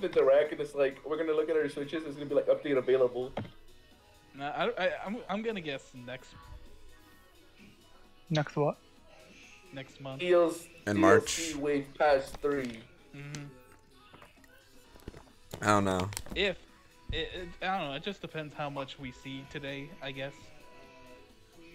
the direct and it's like we're gonna look at our switches. It's gonna be like update available. Nah, I, I, I'm, I'm gonna guess next Next what? next month. Deals In DLC March. Wave Pass three. hmm I don't know. If it, it, I don't know, it just depends how much we see today, I guess.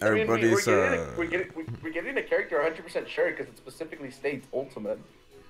I mean, we- Everybody's we're getting, uh. a, we're, getting, we're getting a character 100 percent sure because it specifically states Ultimate.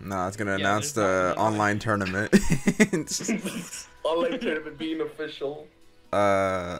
No, it's gonna Yeah, announce the not- online tournament. Online tournament being official. uh,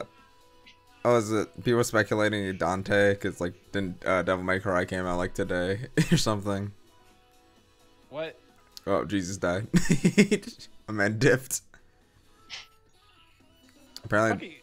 oh, is it people speculating Dante? Cause like, didn't uh, Devil May Cry came out like today or something? What? Oh, Jesus died. A man dipped. Apparently,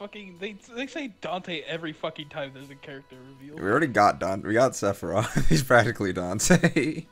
Fucking, fucking, they they say Dante every fucking time there's a character reveal. we already got Dante. We got Sephiroth. He's practically Dante.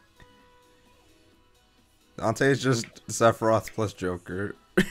Dante's just Sephiroth plus Joker.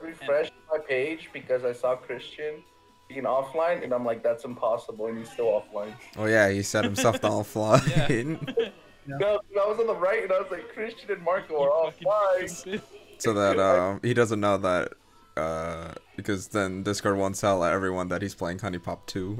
Refreshed my page because I saw Christian being offline, and I'm like, that's impossible, and he's still offline. Oh yeah, he set himself to offline. No, I was on the right, and I was like, Christian and Marco are offline. so that um he doesn't know that uh because then Discord won't tell everyone that he's playing HuniePop 2.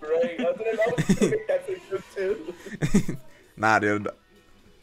Right? I was, I was gonna make good too. nah, dude.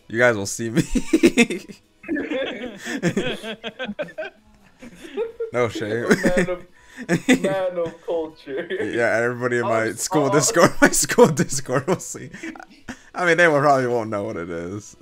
You guys will see me. no shame. man of man of culture. yeah, everybody in my Oh, school oh. Discord, my school Discord will see. I mean, they will probably won't know what it is.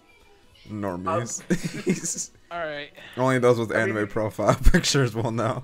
Normies. All right. Only those with I mean- anime profile pictures will know.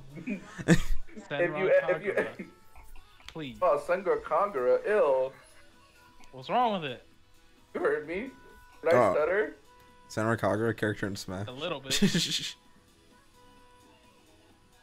If Senran you, if you, Kagura, please. oh, Sengoku Kangura, ill. What's wrong with it? You heard me? Did I Oh. stutter? Senran Kagura character in Smash. A little bit,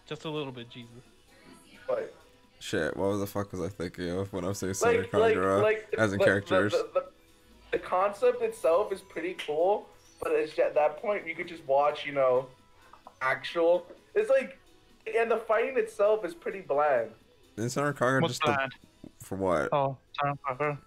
just a little bit, Jesus. But Shit, what the fuck was I thinking of when I was saying Senra like, like, Kagura like, as in the- the- The, the, the concept itself is pretty cool, but it's at that point you could just watch, you know, actual. It's like, and the fighting itself is pretty bland. Isn't Senran Kagura What's just the, that? for what? Oh, Silent Kagura.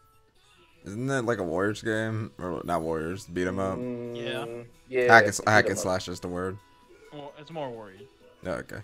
Isn't that like a Warriors game? Or not Warriors, beat 'em up. Mm, yeah. hack and, beat and slash is the word. Well, it's more worried. Yeah, okay.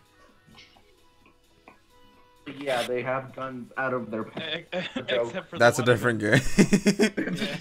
Yeah, they have guns out of their pants. Except for the That's a different game. Yeah,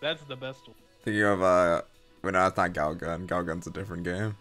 that's the best one. Thinking of uh, well, no, it's not Galgun. Galgun's a different game.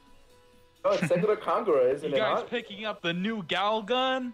Oh, it's Sengoku Kangura, isn't You it? guys Not? picking up the new Galgun?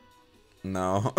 No,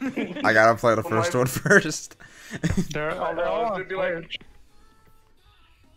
I gotta play the first one first. They're, I oh, they're all it'd like-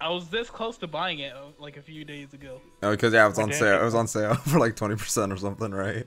I was this close to buying it uh, like a few days ago. No, because yeah, it was on sale. It was on sale for like twenty percent or something, right?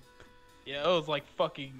Yeah, it was like fucking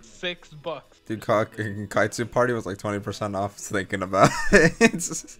six bucks. Dude, Ka- Kaitsu Party was like twenty percent off. Thinking about it.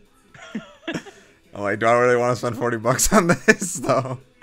I'm like, do I really want to spend forty bucks on this though?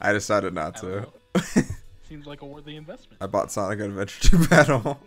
I decided not I to. Seems like a worthy investment. I bought Sonic Adventure 2 Battle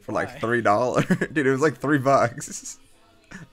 for like three dollars. Dude, it was like three bucks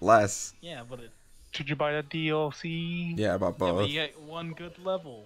less. Yeah, but it. Should you buy the DLC? Yeah, I bought Yeah, both. but you get one good level.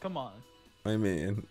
Come on. I mean?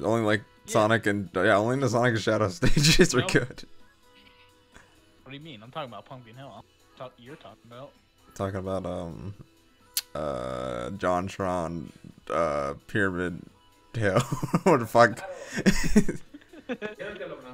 Only like Yeah. Sonic and yeah, only the Sonic and Shadow stages are Nope. good. What do you mean? I'm talking about Pumpkin Hill. Talk- you're talking about. Talking about um, uh, John Tron, uh, Pyramid Hill. what the fuck?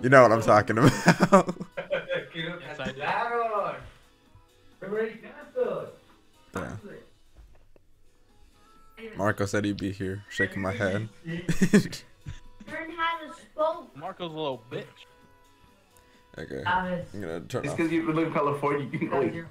you know what I'm talking about. Yes, I do. yeah. Marco said he'd be here, shaking my head. Learn how to spoke. Marco's a little bitch. Okay, I'm gonna turn It's off. because you live in California. You can Because wait.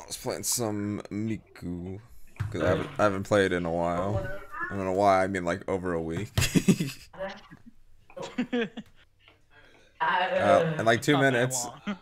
I was playing some Miku because I haven't, I haven't played in a while. I don't know why. I mean like over a week. uh, in like two minutes.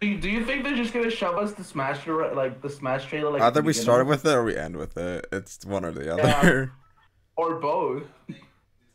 Do you, think they're just gonna shove us the Smash like the Smash trailer? Like Either we beginning? started with it or we end with it. It's one or the Yeah. other. or both.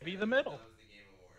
Be the middle.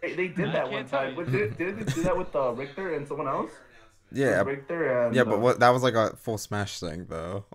They, they did that one time. did, did they do that with uh, Richter and someone else? Yeah, Richter and yeah, but uh, what? That was like a full Smash thing though,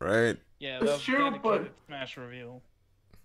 right? Yeah, That's true, but- Smash reveal.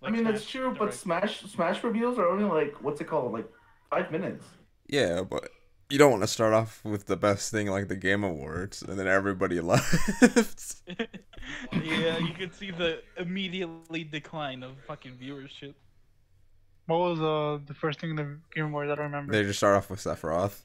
I Like mean that's Smash true, but Smash Smash reveals are only like what's it called, like five minutes. Yeah, but You don't want to start off with the best thing like the Game Awards, and then everybody left. yeah, you can see the immediately decline of fucking viewership. What was uh, the first thing in the Game Awards? I don't remember. they just start off with Sephiroth.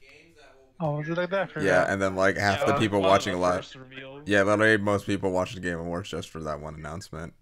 Oh, was it like that? I forgot. Yeah, and then like half Yeah, the people of the watching live. first reveals. Yeah, literally most people watch the Game Awards just for that one announcement.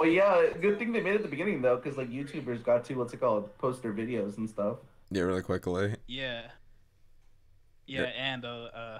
Well, yeah, good thing they made it at the beginning though, because like YouTubers got to what's it called, post their videos and stuff. Yeah, really quickly. Yeah. Yeah, Yeah. and uh, uh,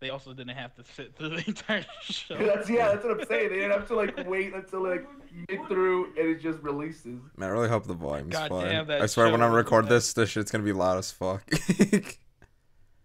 they also didn't have to sit through the entire show. That's yeah, that's what I'm saying. They didn't have to like wait until like mid through and it just releases. Man, I really hope the volume's God fine. damn, that I swear when I show- record this, this shit's gonna be loud as fuck.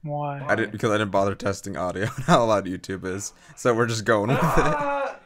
Why? I didn't because I didn't bother testing audio and how loud YouTube is. So we're just going with it. Ah!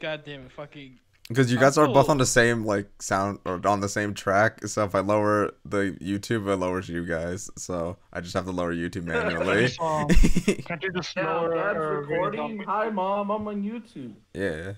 God damn it, fucking. Because you I'm guys are both on the same like sound or on the same track. So if I lower the YouTube, it lowers you guys. So I just have to lower YouTube manually. Can't you just Now lower Dad's recording. Hi, mom. I'm on YouTube. yeah.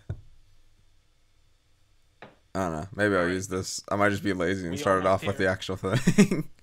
I don't know. Maybe I'll use this. I might just be lazy and We start it all off with the actual thing.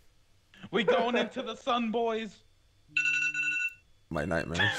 We going into the sun, boys. My nightmares.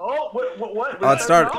Oh, what? What? what? Oh, it started.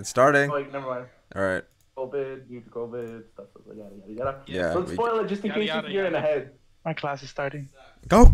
Go! It's starting. Like, never mind. All right. COVID, due to COVID, stuff, like yada yada. yada. Yeah. Don't we- spoil it just in Yada, case yada, you're in yada. head. My class is starting. Go.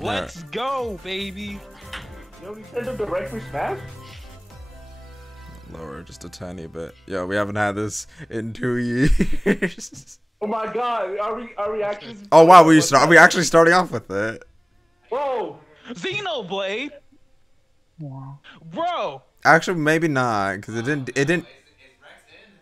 Let's go, baby. you know Nintendo Direct for Smash? Lower just a tiny bit. Yo, we haven't had this in two years. Oh my God, are we? Are we actually? oh wow, we start, are we actually starting off with it? Whoa! Xenoblade, Wow. bro. Actually, maybe not, because it didn't. It didn't.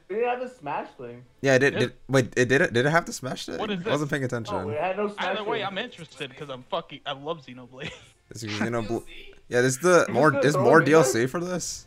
We didn't have the Smash thing. Yeah, it did. It- did wait, it did it. Did it have the smash thing? What is I wasn't paying attention. Oh, we had no Smash. Either way, thing. I'm interested because I'm fucking. I love Xenoblade. This is, you know, yeah, this is the more. the Is more in DLC for this?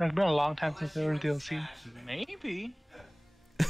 It's been a long time since there was DLC. Maybe.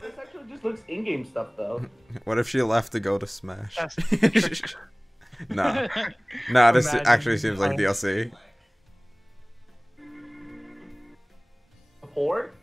This actually just looks in-game stuff though. What if she left to go to Smash? That's- nah, nah. This Imagine. actually seems like. DLC. Port?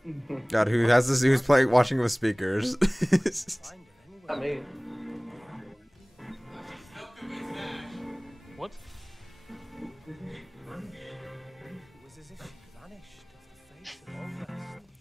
God, who has this? Who's playing, watching with speakers? I mean, What?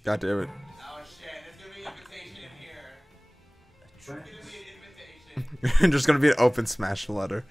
God damn it! Oh shit, there's gonna be an invitation in here. There's gonna be an. Just gonna be an open Smash letter.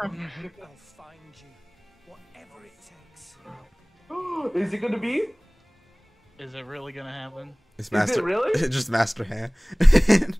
I'll find you, whatever it takes. is it gonna be? Is it really gonna happen? It's it master. really? just master hand.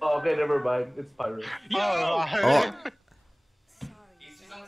Oh, okay, never mind. It's pirate. Yo! I oh, it. He's just on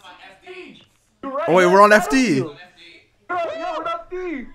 FD. You're right. Oh, wait, we're on FD. Battlefield. FD. You're right, yeah, we're on FD.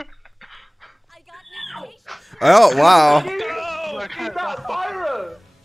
I got an invitation. oh wow!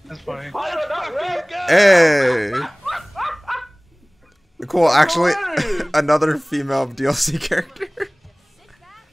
That's funny. Pyra, not Red. Hey. Cool. Actually, another female DLC character.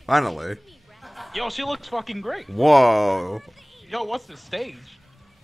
Finally. Yo, she looks fucking great. Whoa. Yo, what's the stage?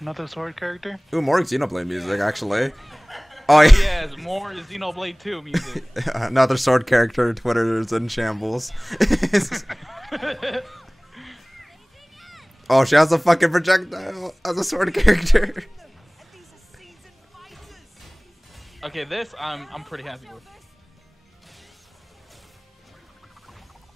Another sword character. Ooh, more Xenoblade music actually. Oh yeah. Yes, more Xenoblade 2 music. Another sword character. Twitter's in shambles. Oh, she has a fucking projectile as a sword character. These are seasoned fighters. okay, this I'm I'm pretty happy with.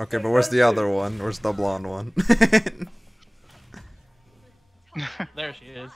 Okay, but where's the other one? Where's the blonde one? There she is.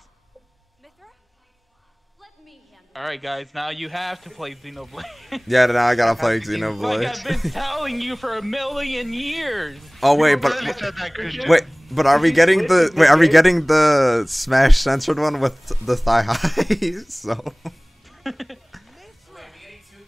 Mythra? Let me handle All right, guys, now you have to play Xenoblade. yeah, now I gotta play Xenoblade. like I've been telling you for a million years. Oh wait, but Literally said that, Christian. Wait, but are we getting the wait? Are we getting the Smash censored one with the thigh high? so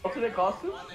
Alternate costume? One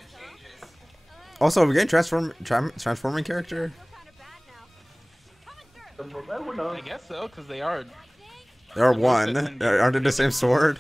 also, are we getting transform tram, transforming character? Of bad now. Coming through. I don't know. I guess so, because they are. There are one. Aren't they the same sword?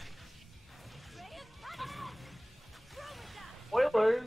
Spoilers.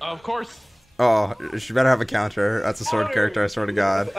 Of course. Oh, she better have a counter. That's a sword character. I swear to God.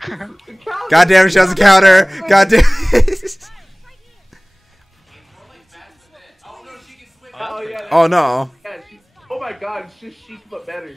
Counter. God damn, it, she has a counter. God damn. it. Oh no, she can switch. Oh yeah. oh no. yeah she, oh my god, it's just Sheik but better.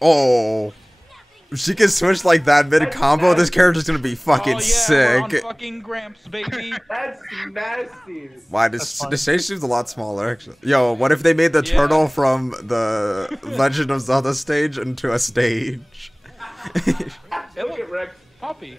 Oh. If she can switch like that mid combo, this character's gonna be fucking oh, yeah, We're on sick. fucking Gramps, baby. That's nasty. Why does this fine. the stage seems a lot smaller actually. Yo, what if they made the Yeah. turtle from the Legend of Zelda stage into a stage? It Look look at Rex. poppy.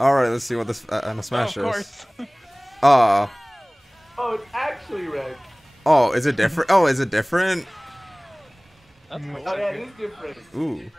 All right, let's see what this uh, and a Oh, smash of is. course. Oh, Oh, it's actually Rex. Oh, is it different? Oh, is it different? That's. Oh yeah, it is different. Ooh,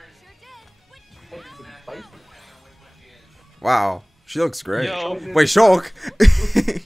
wow, she looks great. Yo, Wait, Shulk.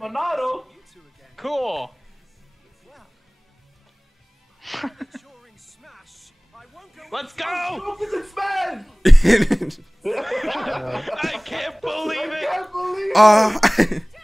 Monado. cool. During Smash, I won't go Let's go! Look at Smash. I can't believe I can't believe it. Ah.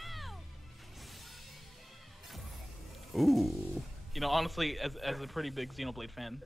Ooh. You know, honestly, as as a pretty big Xenoblade fan,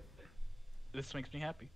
this makes me happy.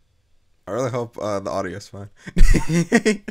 I really hope uh, the audio's fine.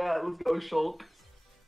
Yeah, let's go, Shulk.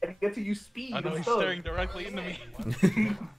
And get to use speed. I know and he's staring directly into me.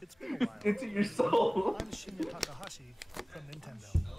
It's been a while. into your soul. I'm Shinya Takahashi from Nintendo.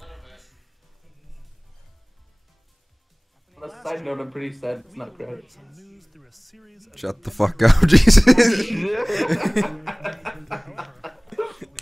On a side note, I'm pretty sad it's not We credit. some news through a series of Shut the fuck up, Jesus.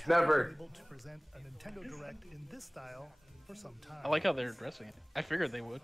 Never. able to present a Nintendo Direct in this style for some time. I like how they're addressing it. I figured they would.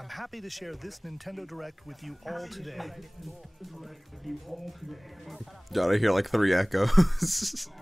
I'm happy to share this Nintendo Direct with you all today. Gotta hear like three echoes.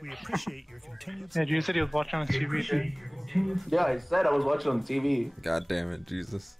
We appreciate your continued Yeah, June said he was watching on TV. Yeah, I said I was watching on TV. God damn it, Jesus.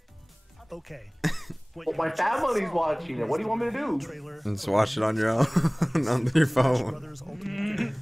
Okay. Well, my family's watching it. What do you want me to do? Just watch it on your own, on your phone.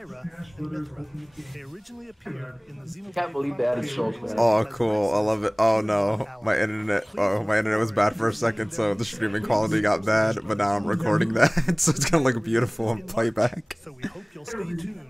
Brothers Pyra and Mythra. They originally appeared in the Xenoblade Can't believe they added Chronicles Shulk, man. Oh, cool. I love it. Oh no, my internet. Oh, my internet was bad for a second, so the streaming quality got bad. But now I'm recording that, so it's gonna look beautiful on playback. So we hope you'll stay tuned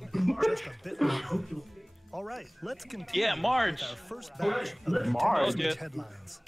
just a bit longer. All right, let's continue. Yeah, Marge. With our first batch of Marge. Nintendo Switch Yeah. headlines.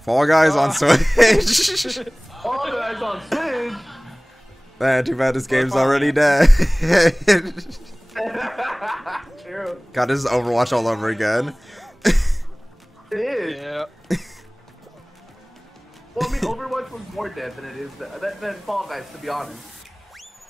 Fall Guys on ah. Switch. All guys on Switch. Man, too bad this game's already dead. True. God, this is Overwatch all over again. It is. Yeah. Well, I mean, Overwatch was more dead than it is than, than Fall Guys, to be honest.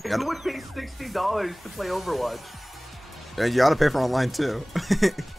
If Gotta- would pay sixty dollars to play Overwatch, Yeah, you gotta pay for online too.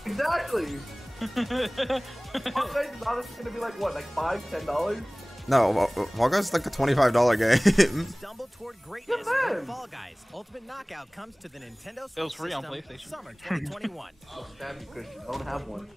exactly. Fall Guys is honestly gonna be like what, like five, ten dollars? No, Fall- Fall Guys is like a twenty-five dollar game. Stumble toward greatness Good man. with Fall Guys. Ultimate Knockout comes to the Nintendo Switch It was free on system PlayStation. Summer 2021. Oh, damn you, Christian. I don't have one.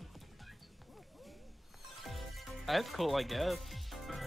That's cool, I guess.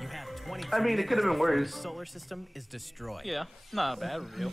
you have 20. I mean, it could have been worse. Solar system is destroyed. Yeah, not a bad reveal.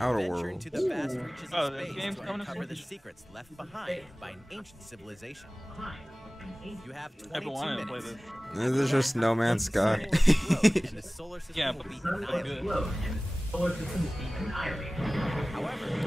Outer Venture World. into the vast reaches Oh, of this space game's to coming to uncover the Switch? secrets left behind by an ancient civilization. You have I've 22 to play this. This is just No Man's Sky. and the solar system Yeah, but be it's annihilated. good. However,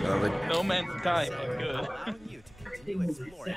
Uh, like, No Man's Sky is good. allowing you to continue exploring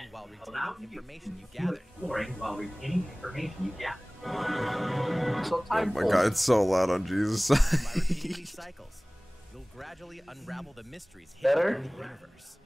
while retaining information you gathered. So oh my god, it's so loud on Jesus. By repeating these cycles, you'll gradually unravel the mysteries hidden Better? in the universe.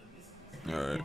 Alright.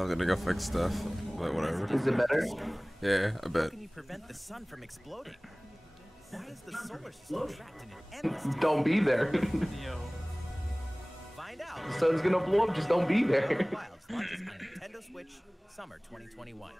I was gonna go fix stuff, but whatever. Is it better? Yeah, I How bet. can you prevent the sun from exploding? Why is the solar system trapped in an endless Don't be there. Find out. the sun's gonna blow up. Just don't be there. Wilds launches on Nintendo Switch summer 2021. You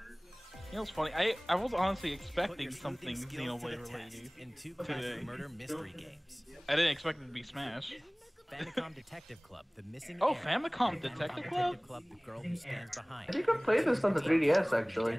know what's funny? I, I was honestly expecting something sleuthing skills to Xenoblade related. in two today. classic murder mystery games. I didn't expect it to be Smash. Famicom Detective Club, The Missing Oh, Famicom Detective Club? Club, The Girl Who Stands Behind. I think I played this on the 3DS actually.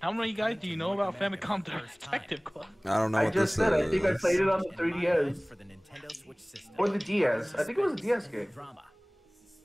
How many guys do you know about Famicom Detective Club? I don't know I just this said I think I played it on the 3DS For the Nintendo Switch system. or the DS. I think it was a DS game. Drama.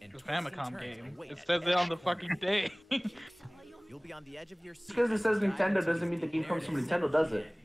It's a Famicom game. It says it on the fucking day. You'll be on the edge of your seat. Because it says Nintendo doesn't mean the game comes from Nintendo, does it?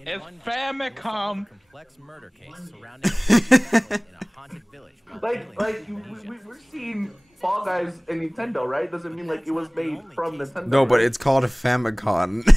In It's Famicom. complex murder case surrounding a family in a haunted village. Like, like you, we, amnesia. we, we're seeing Fall Guys and Nintendo, right? Doesn't mean like it was made from Nintendo. No, but it's called a Famicom.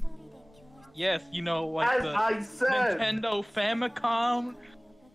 Yes, you know, what? As the I said. Nintendo Famicom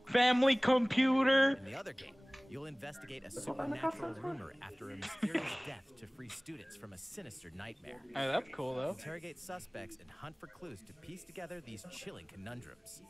family computer. In the other game, you'll investigate a supernatural rumor after a mysterious death to free students from a sinister nightmare. Hey, that's cool though. Interrogate suspects and hunt for clues to piece together these chilling conundrums.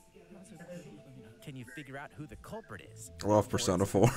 Can you figure out who the culprit is? I love Persona 4.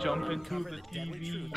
Jump into the TV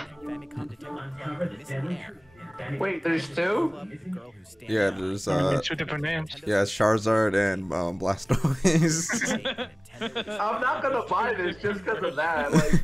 truth in Famicom Detective Club Missing Heir. Wait, there's two? Club is the girl who stands yeah, there's uh, two different names. yeah, it's Charizard and um, Blastoise. Take a Nintendo I'm not gonna buy this just because of that. Like,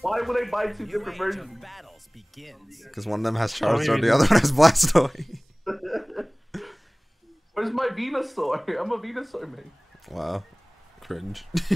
why would I buy two different versions? battles begins. Because one of them has Oh, Charizard, yeah. the other one has Blastoise. Where's my Venusaur? I'm a Venusaur man. Wow. Cringe.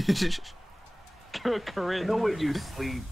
I Corinne. know when you sleep.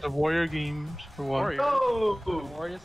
The Warrior games. Or what? Warrior. No. Warriors.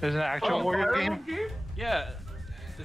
There's an actual Oh, Warrior Fire game. Game? Yeah.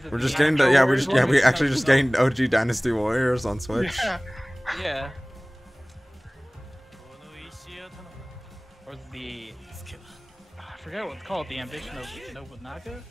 We're just the getting the yeah, we're just yeah, we actually just the- getting OG Dynasty Warriors on Switch. Yeah. Yeah. Or the ah, I forget what it's called. The Ambition of Nobunaga.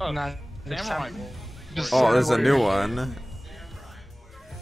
Oh, Nah, it's Samurai. Sam- Warriors. just Oh, there's a new one.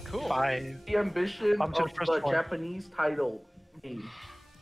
Cool. Five. The ambition Up to of the the one. Japanese title. Game.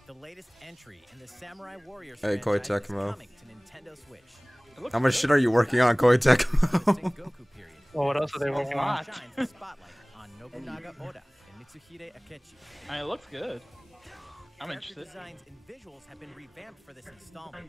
The latest entry in the Samurai Warriors Hey, Koei franchise is Tecmo. coming to Nintendo Switch. It looks How much shit are you working on, Koei Distant Tecmo? Goku period. Well, what else are they working on? lot. Shines the spotlight on Nobunaga Oda and Mitsuhide Akechi. I mean, it looks good. I'm interested. designs and visuals have been revamped for this installment.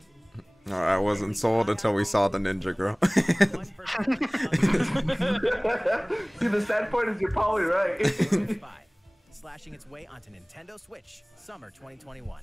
no, I wasn't sold until we saw the Ninja Girl. One versus another. See, the sad part is you're probably right. Five, slashing its way onto Nintendo Switch, summer 2021.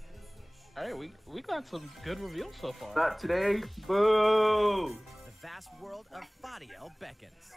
All right, we we got some good reveals so far. Not today. Boo. The vast world of Fa'Diel beckons.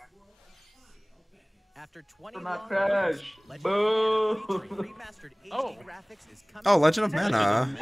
After 20 not long crash. years, Legend Boo. of remastered HD Oh. graphics is coming oh, Legend of Mana. Switch.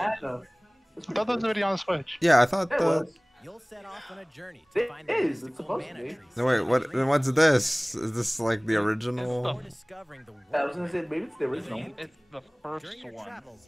I thought that was already on Switch. Yeah, I thought It the. was. You'll set off on a journey to It find the is, it's mystical supposed to be. No, wait, what? Then what's this? Is this like the original? the- Before discovering the I was gonna say maybe it's the original. It's the first one. travels,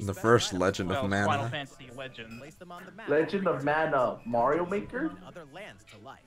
The first Legend Well, of Final Fantasy Legends. place them on the map, Legend of Mana Mario Maker. bring other lands to life.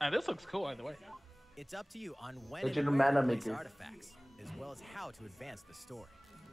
And this looks cool either way. It's up to you on when Legend and of where Mana to place Maker. artifacts, as well as how to advance the story.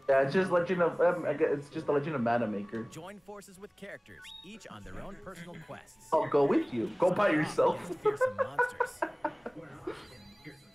Yeah, it's just Legend of. Um, I guess it's just the Legend of Mana Maker. Join forces with characters, each on their own personal quests. I'll go with you. Go by yourself. Against fearsome monsters.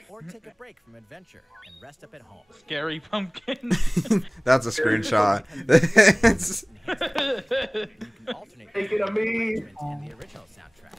Or take a break from adventure and rest up at home. Scary pumpkin. That's a screenshot. It's- You can alternate Take it a me. and the original soundtrack.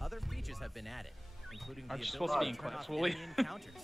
Other features have been added, including Aren't you supposed to be in to turn class, off Wooly? encounters.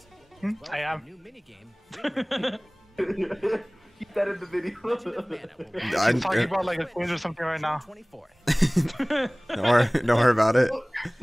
Hmm, well I am. New minigame, Ring Ring. Keep that in the video. Legend of Mana will be I- I'm talking uh, about like a quiz or something right now. 24th. don't worry, don't worry about it.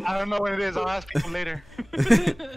I don't know what it is. I'll ask people later.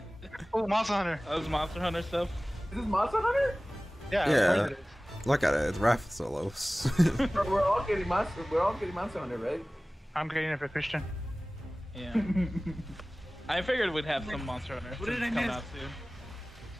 oh, Monster Hunter. That was Monster Hunter stuff. Is this Monster Hunter? Yeah. Yeah. of course it is. Look at it, it's Rathalos. We're, we're all getting Monster. We're all getting Monster Hunter, right? I'm getting it for Christian. Yeah. I figured we'd have some Monster Hunter. What did I coming miss? out soon.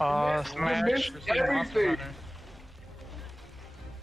Uh, missed- Smash. missed Monster everything. Hunter.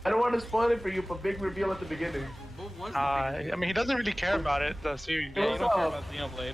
I don't want to spoil it for you, but big reveal at the beginning. What was Uh, I mean, he doesn't really care about it, the series. Yeah, you don't care about Xenoblade.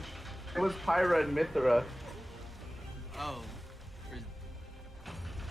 It was Pyra and Mythra, Oh.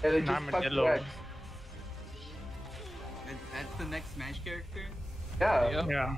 and it just Armadillo. fucked Rex. That, that's the next Smash character? Yeah. Yep. Yeah.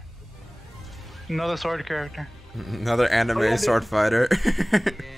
Another sword character. Another anime Oh, yeah, sword fighter.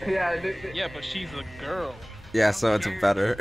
Yeah. and it- it- Yeah, but she's a girl. yeah, so it's better.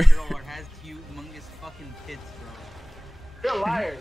You're a liar.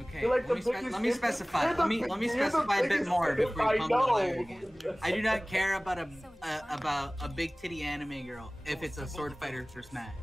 Okay, like let, me spe- let me specify. Let me let me specify a bit more before I you come to know. hilarity. I do not care about a uh, about a big titty anime girl if it's a sword fighter for Smash.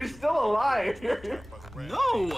You're still a liar. No.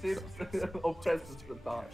Sid oppresses the thought.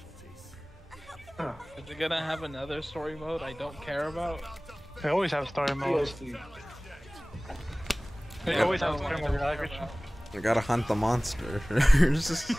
Is it gonna have another story mode I don't care about? They always have story modes. DLC. They always have one story I modes. don't I you. gotta hunt the monsters.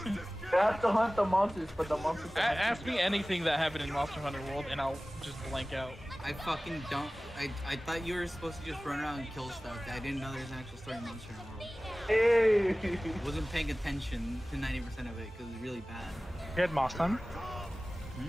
You have to hunt the monsters, but the monsters. A- ask me anything that happened in Monster Hunter World, and I'll just blank out. I fucking don't. I, I thought you were supposed to just run around and kill stuff. I didn't know there's an actual story monster in Monster Hunter World. Hey. Wasn't paying attention to 90% of it because it was really bad. You had Monster Hunter? Hmm?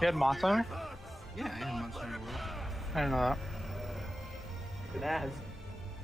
You had Monster Yeah, I had Monster Hunter World. I didn't know that. An ass.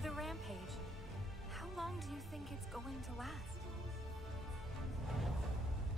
The rampage. How long do you think it's going to last?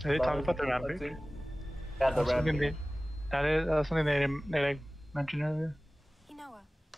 Did they talk about the rampage? Yeah, the That's something rampage. they, that is uh, something they didn't they like mentioned earlier.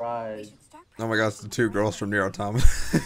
Right. we should start Oh my gosh, the two girls from Nier Automata. to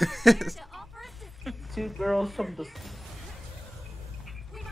offer assistance. Two girls from the.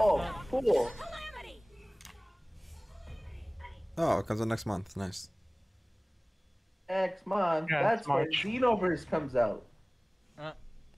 Oh, cool. Calamity! oh, it comes out next month. Nice. Next month. Yeah, That's it's when March. Xenoverse comes out.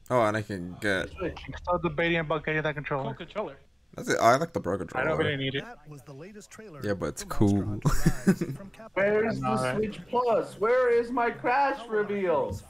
Oh, and I can get. Switch. I'm still debating about getting that Cool controller. controller. That's it. I like the Pro I don't controller. really need it. That was the latest trailer. Yeah, but it's cool. Monster Hunter Rise from Capcom. Where's the? Switch Plus? Where is my Crash reveal? heroes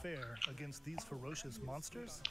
against these ferocious monsters?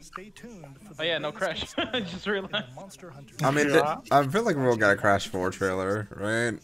Stay tuned for oh, the Oh yeah, no crash. I just realized. Monster Hunter. I mean, Yeah. th- I feel like we all got a Crash 4 trailer, right?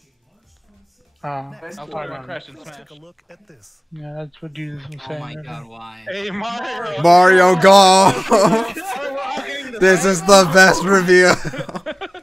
Uh, Next, I'll Let's talk about Crash and let's Smash. take a look at this. yeah, that's what Jesus was saying. Oh saying. my god, why? Hey Mario! Mario Golf! this is the best reveal.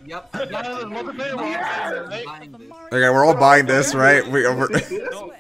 Yep. No, there's multiplayer I'm ones. buying this. okay, we're all buying this, right? We over.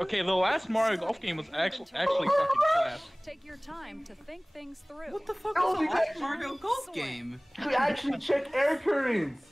Okay, the last Mario Golf game was actually actually fucking class. Take your time to think things through. What the fuck No, was the last Mario Golf game? We actually check air currents.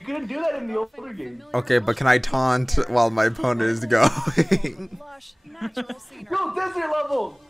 You couldn't do that in the older games. Okay, but can I taunt while my opponent is going? Lush, natural. Yo, desert level.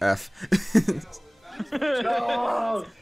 F.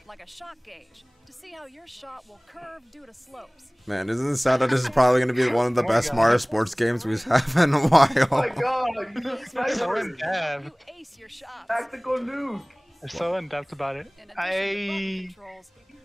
Like a shot gauge to see how your shot will curve due to slopes. Man, isn't it sad that this is probably gonna be one of the Oh best God. Mario sports games we've had in a while? Oh my while? god, you So in depth. You ace your shots. Tactical nuke. They're so in depth about it. In addition to I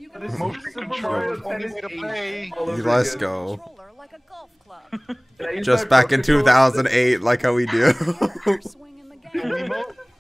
button controls, you is also Motion use Super control, Mario only way to play. all Let's go. like a golf club. Can I use Just back in controller? 2008, like how we do. First swing in the game,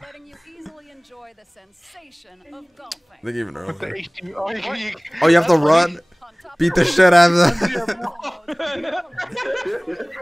letting you easily enjoy the sensation of I think even The earlier. Oh, you, you, Oh, you have to run, On top beat the shit out of them.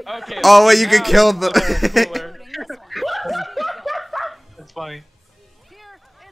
Okay. Oh, wait, you can kill it's the- cooler. including this one. that's funny.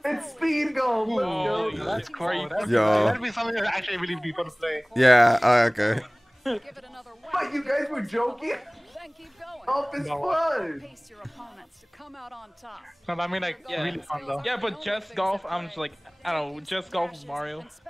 Here, It's speed golf. Let's Oh, go. That's cool. That'd, Yo. that'd be something that actually really be fun to play. Yeah, oh, okay. Give it another whack. What, you guys were joking? Then keep going. Golf is No. fun. Pace your opponents to come out on top. No, I mean like Yeah. really fun though. Yeah, but just golf, I'm just like, I don't know, just golf with Mario. It's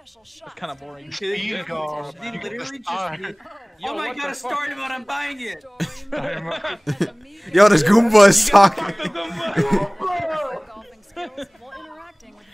kinda to boring. lead Speed you golf. They You literally just star. did- Yo, Oh my god, the a fuck? story mode, I'm buying it! Story mode. As a medium- Yo, this Goomba is talking. golfing skills while interacting with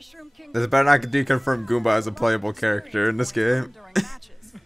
various mushroom king This better not deconfirm Goomba as a playable character in this game.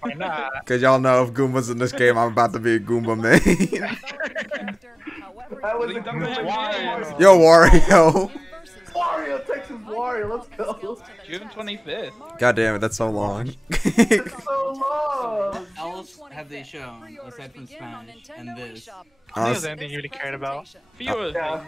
Why not? Cause y'all know if Goomba's in this game, I'm about to be a Goomba main. Develop your character however That was you a Doesn't good have Wario. one. Yo, Wario. versus Wario, Texas Wario, let's go. June 25th. God damn it, that's so long. So long. What else have they shown aside from Smash and this? I think it was anything you really cared about. Few of the Yeah.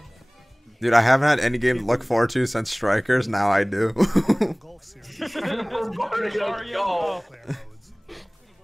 Things. Dude, I haven't had any game to look forward to since Strikers. Now I do. Golf series. Mario Golf. player modes.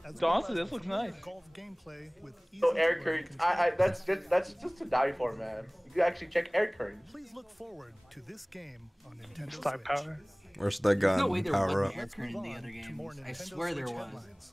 As Dawson, this looks nice. Golf gameplay with So air play currents, I, I, that's just that's just to die for, man. You can actually check air currents. Please look forward to this game on Nintendo Star Switch. power. Where's the There's no way there power wasn't up? air Let's current in the other to games. I swear there was.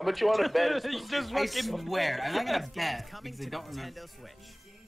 Headlines. How much you want to bet? you just I fucking. swear, I'm not gonna bet Coming because I to don't remember. Nintendo Switch.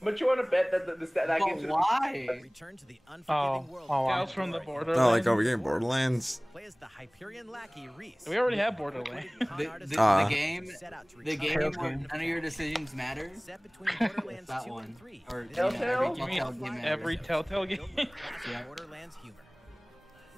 How much you want to bet that that, that, that But game's gonna why? Return to the Oh, unforgiving world. oh wow. From the border. No, like, are we getting Borderlands? Play as the Hyperion lackey Rhys. We already have Borderlands. The, the, Uh. the game, Set the recover game where none of your decisions matter. Set between Borderlands That one. Or This you know, Telltale? every You mean Telltale game every Telltale game? Yeah. Borderlands humor.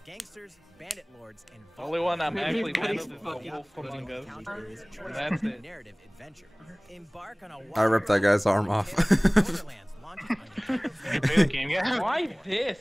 Gangsters, bandit lords, and The only one I'm actually fan Everybody's of the fucking Wolf Among Us. Encounters, That's it. narrative adventure. Embark on a I ripped that guy's arm off. Borderlands launches on Nintendo You play the game yet? Why this?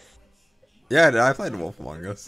Yeah, dude, I played Wolf Among Us.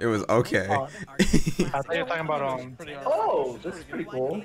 It was okay. Oh. I thought you were talking about um. Oh, this is pretty cool.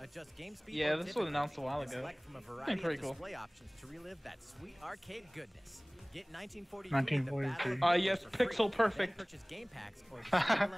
A adjust game speed Yeah, this was announced a while ago. Select Pretty cool. display options to relive that sweet arcade goodness. Get 1943 1943. Ah, yes, pixel perfect. Purchase game packs or the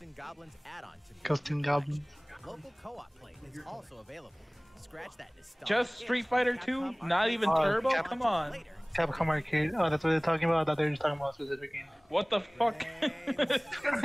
and Goblins add-on to Ghost and Goblins. Local co-op play is also available. Scratch that nostalgic Just Street Fighter 2? Not even Turbo? Cap- Come on. later. Capcom Arcade. Oh, that's what they're talking about. I thought they were just talking about a specific game. What the fuck?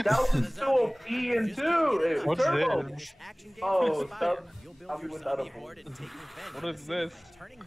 That was so OP and two. What's Turbo. this? Oh, inspired. sub- I'll be without a zombie phone. horde and take revenge What on is this?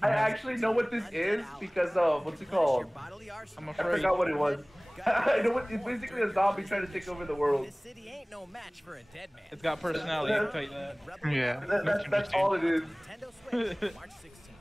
I actually know what this is because of what's it called? your bodily arsenal. I'm afraid. I forgot what it was. I know what it's basically a zombie trying to take over the world. This city ain't no match for a dead man. It's got personality, I can tell you that. Yeah. That, that, that's all it is.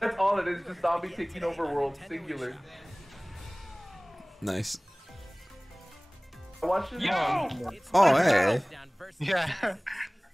Nintendo Switch, March 16th. That's all it is. Just zombie taking over world, singular. Nice. I watched it. Yo! Oh, Smash hey. Down versus Yeah. Assassin.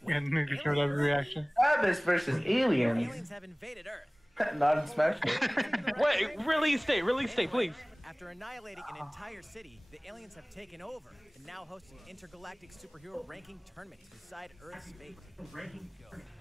And niggas showed every reaction. Travis versus aliens. Aliens have invaded Earth. Not in Smash Bros. Wait, release date, release date, please. After annihilating an entire city, the aliens have taken over and now host an intergalactic superhero ranking tournament to decide Earth's fate.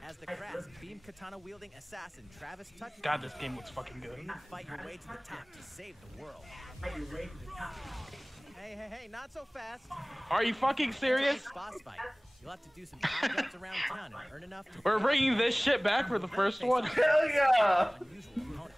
As the crass beam katana wielding assassin Travis Touchdown, God, this game looks fucking good. fight your way to the top to save the world. Hey, hey, hey, not so fast. Are you fucking serious? Boss fight. You'll have to do some odd jumps around town and earn enough to We're bringing this shit back for the first one? Hell yeah! unusual opponents.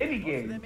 Any Most of game.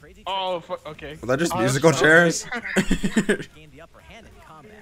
Them aliens with some crazy Oh, fu- okay. Were that just Oh, musical that's chairs? tricks gain the upper hand in combat.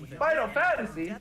With a Final Fantasy.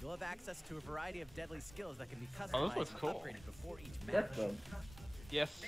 You'll have access to a variety of deadly skills that can be customized Oh, this looks and cool. upgraded before each match. Yes,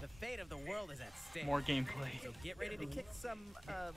The fate of the world is at stake. more gameplay. So get ready to kick some, uh,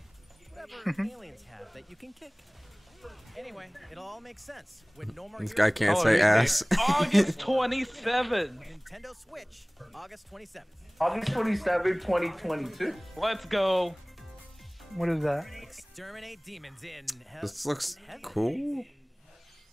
whatever aliens have that you can kick. Anyway, it'll all make sense when no more This guy can't Oh, say ass. August 27. Nintendo Switch, August 27th. August 27, 2022. Let's go. What is that? Exterminate demons in hell. This looks cool.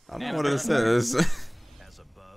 I don't know what it says.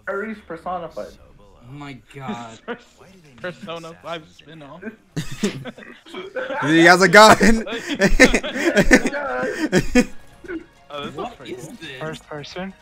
Aries personified. Oh my god. Persona 5 spin-off. he has a gun. Oh, this looks What pretty is cool. this? First person?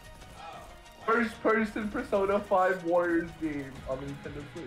First person Persona 5 Warriors game on Nintendo Switch.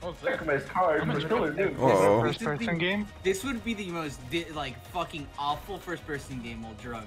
What's this? Check my card I'm for gonna Killer Dude. First person game? This would be the most di- like fucking awful first person game while drunk.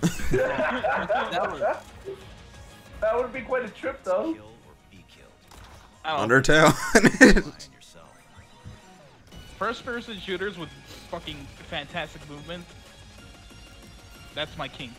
that was That would be quite a trip though. I don't know. Undertale. First person shooters with fucking fantastic movement. That's my kink.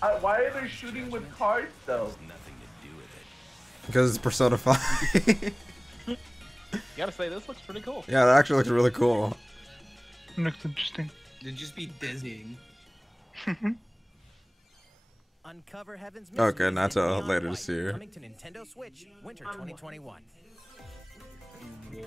I, why are they shooting with cards though? nothing to do with it. because it's Persona 5. You gotta say, this looks pretty cool. yeah, that actually looks really cool. Looks interesting. it'd just be dizzying. Uncover Heaven's Okay, Mysteries not in till later this year. Coming to Nintendo Switch, winter 2021.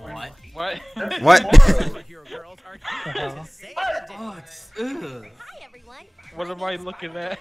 What? What? What? Superhero girls are uh-huh. here to save the day. It's ugh. Hi, everyone. what am I looking at?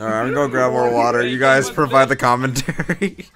Alright, I'm gonna go grab more water. You guys provide the commentary.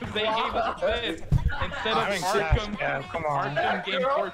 I'm They gave us this instead of I Arkham. yeah, come on. Arkham Game 14.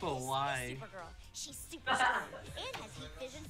But why? Supergirl. She's super strong and has heat vision.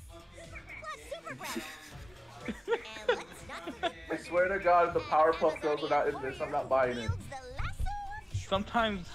Plus super breath. and let's not forget I swear to God, if the Powerpuff Girls are not in this, I'm not buying it. Wields the lasso. Sometimes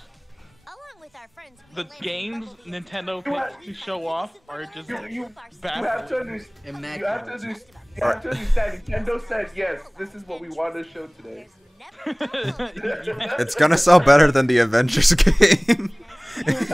Along with our friends, the games Nintendo You picks to show off are just You, you, you have to understand. You have to, Immaculate. under- you have to understand. Nintendo said yes. This is what we want to show today. It's gonna sell better than the Avengers game. it's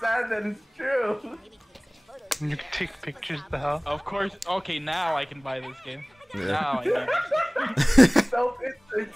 sad that it's true. maybe take some photos. You can take pictures, the hell? Of course. Okay, now I can buy this game. Yeah. Now I can. Self-instant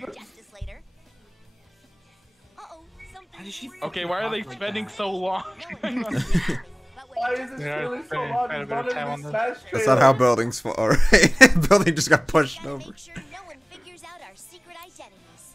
time. Hit up Sweet Justice later. Uh-oh, something. How she Okay, why are they spending that. so long? Why is this Yeah, feeling so long? quite a It's bit not of in time on this. That's not how buildings fall. Alright, building just got pushed over. sure no one figures out our secret identities.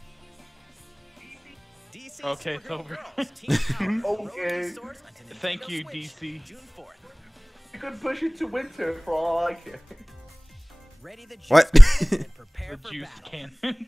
DC Okay, it's over. Girls, Teen Power, Okay. Roll Source onto Thank you, DC. June 4th. You could push it to winter for all I care. Ready the juice What? cannon The juice battle. cannon.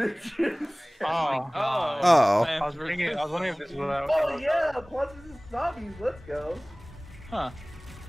The. Oh. Oh. Oh. I was thinking, I was wondering if this was uh, Oh yeah, Plants vs Zombies. Let's go. Huh.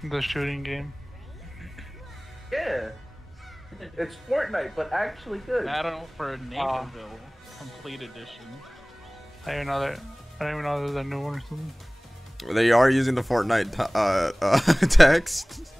the shooting game. Yeah. It's Fortnite, but actually good. Battle for Neighborville, complete edition. I don't even know that. I don't even know there's a new one or something. They are using the Fortnite t- uh, uh, text.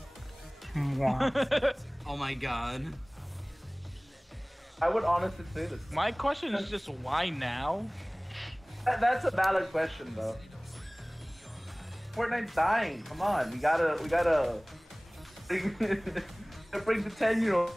Mwah. Oh my god. I would honestly say this. My question is just why now? That, that's a valid question, though. Fortnite's dying. Come on, we gotta, we gotta bring, bring the ten year old.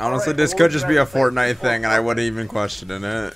Honestly, Alright, this could just be a Fortnite before thing, and I wouldn't even question it.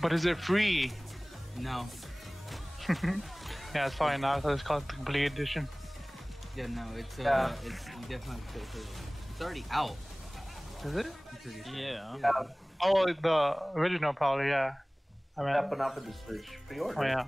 But is it free? No. Yeah, it's probably not. So it's called the complete edition. Yeah, no, it's uh, Yeah. it's definitely have to pay for it. It's already out. Is it? Sure. Yeah. Yeah, Oh, the original probably. Yeah. I mean, stepping up in the Switch pre-order. oh yeah.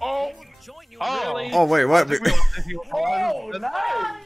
Oh, Join you Oh. really? Oh wait, what? Oh, nice!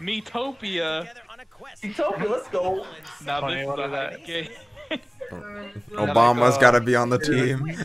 Miitopia. together on a quest. Utopia, let's go. Now Funny, this is what the is that? game. Obama's got to be on the team.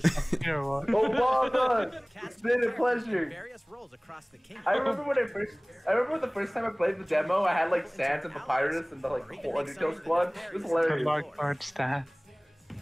You know what? Obama, it's been a pleasure. Various roles across the kingdom. I remember when I first, I remember the first time I played the demo, I had like Sans and Papyrus and the like whole Undertale squad. It was The hilarious. large part stat.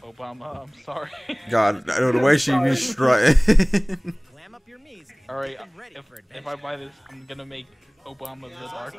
Obama, I'm sorry. God, I know the way she be strutting. Glam up your Mii's. All right, and ready if, if I buy this, I'm gonna make Obama the Dark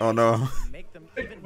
oh no.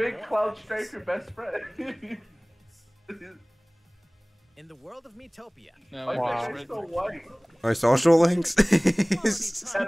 Make Big, even big more Cloud Strife, your best friend. In the world of Miitopia, No, Why Wow. is that so white? My social links. And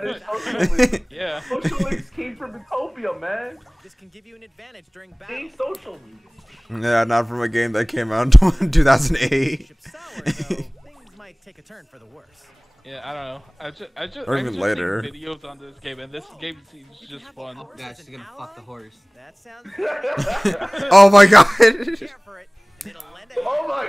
then social links, Yeah. social links came from Utopia, man. this can give you an advantage during battle. ain't social links. yeah, not from a game that came out in 2008. Sour, though, things might take a turn for the worse. Yeah, I don't know. I just, I just, Or I just later. videos on this game, and this game seems just fun. Yeah, she's gonna fuck the horse. That sounds Oh my god. care for it, and it'll lend a Oh my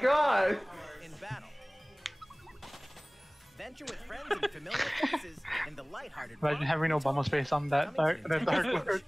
god. in battle. Venture with friends and familiar faces in the lighthearted. Imagine having Obama's face on that dark, that dark word.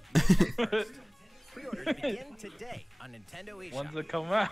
Pre-orders begin today on Nintendo eShop. When's it come out?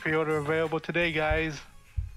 Pre-order available today, guys.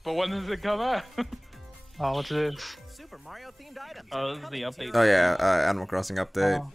but when does it come out? Oh, what's this? Super Mario themed items. Oh, this is the update. Oh yeah, uh, Animal Crossing update. Oh.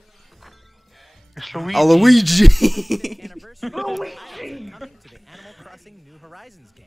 It's Luigi. Oh, Luigi. Luigi. coming to the Animal Crossing New Horizons game.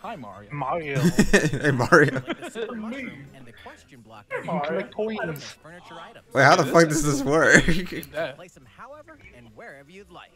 Hi, Mario. Mario. hey Mario. Like the super mushroom and the question block. You coins. Furniture items. Wait, how the fuck does this work? Yeah. Place them however and wherever you'd like.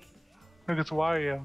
Look, it's Wario.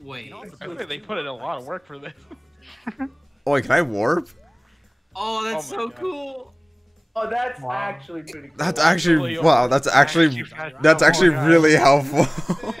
Wait. I think they put in a lot of work for this. Oh, wait, can I warp? Oh, that's Oh so God. cool. Oh, that's Wow. actually pretty cool. That's actually wow. That's actually that's Oh, actually really helpful.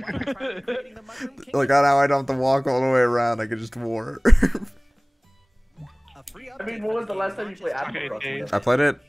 Why not try recreating the Mushroom Kingdom? like now I don't have to walk all the way around. I can just warp. I mean, update when was the last time you played Animal Crossing? I played it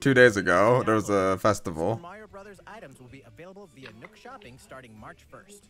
two days ago. There was a festival. Mario Brothers items will be available via Nook Shopping starting March 1st.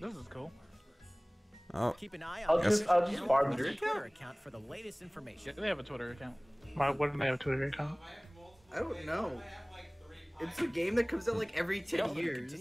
This is cool. Oh, Keep an eye on I'll just, I'll just Animal farm Crossing. Twitter account for the latest information. They have a Twitter account. Why wouldn't they have a Twitter account? I don't know. It's a game that comes out like every ten Yep. years.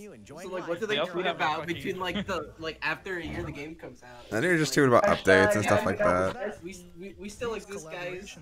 So like, what do they They also tweet about between like the like after a year the game comes out? I think you're just tweeting about updates and stuff like that. We we, we still exist, guys.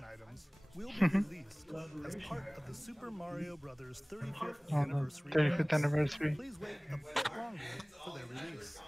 will be released as part of the Super Mario Brothers 35th Oh, anniversary. 35th anniversary. Please wait a bit longer for their release.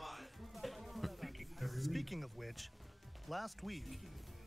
Speaking of which, last week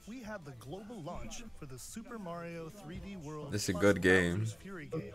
we had the global launch for the Super Mario 3D World. This is a good game. Fury game.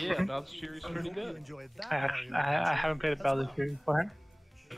Yeah, Bowser's Fury's We pretty good. enjoyed that I, have, I, I haven't played Bowser's Fury before.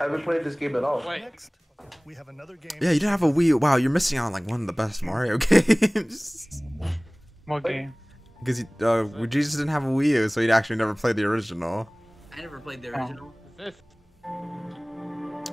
I haven't played this game at all. Wait, Next, we have another game. Yeah, you didn't have a Wii. Wow, you're missing out on like one of the best Mario games. What game? Because uh, Jesus didn't have a Wii U, so you'd actually never played the original. I never played the Oh. original. this.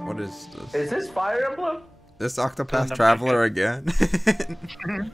What is this? Is this Fire Emblem? This Octopath Traveler again?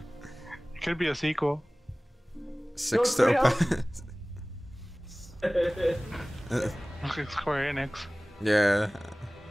Could be a sequel. Six Yo, to Looks like Square Enix. Yeah.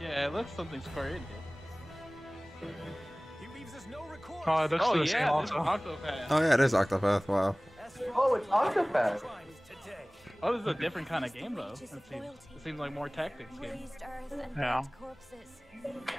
Yeah, it looks something Square Enix. He leaves us no record. Oh, it looks Oh the same yeah, also. Octopath. Oh yeah, it is Octopath. Wow. Oh, it's Octopath. Oh, this is a different kind of game though. It seems, like more tactics game. Raised earth and Yeah.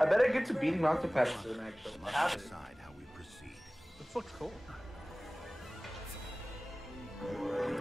I bet I get to beating Octopath soon, actually. I have. Decide how we proceed. This looks cool.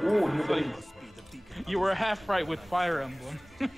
Ooh, So you, base. Must be the beacon. you were half right with Fire Emblem.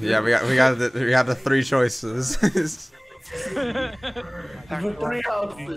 Yeah, we got we got the, we got the three choices. The three.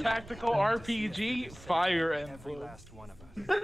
Tactical RPG, Fire Every Emblem. last one of us.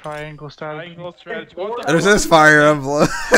Triangle strategy. Triangle strategy. What the There's this Fire Emblem.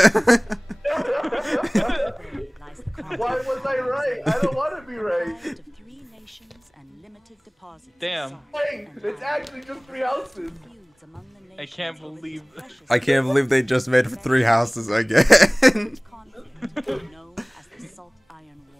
Why was I right? I don't want to be right. three nations and limited deposits. Damn. Wait, it's actually just three houses. I can't believe. I can't believe they just made three houses again.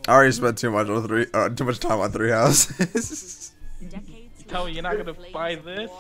I already spent too much on three, uh, too much time on three houses. Tell me you're not gonna buy this?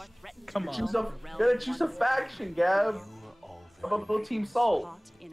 Come Choose on. a, gotta choose a faction, Gab. How about Blue Team Salt?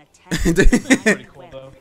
Cool.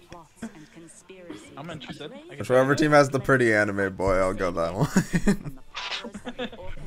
I'm interested. I guess Whichever team has the pretty anime boy, I'll go that one.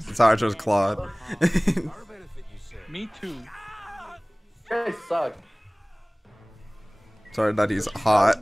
That's how I chose Claude. Me too. You guys suck. Sorry that he's hot.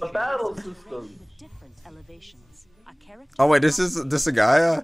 The battle system. Oh wait, this is this a guy? Uh,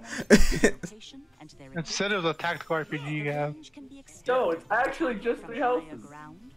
It said it was a tactical RPG, yeah. No, it's actually just three houses.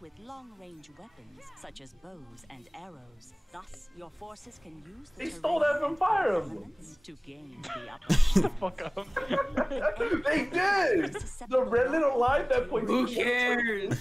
with long-range weapons such as bows and arrows. Thus, your forces can use the They stole that from Fire Emblem. to gain the upper Fuck up. they did. The red little line that points. Who cares?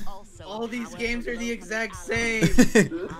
All these games are the exact same.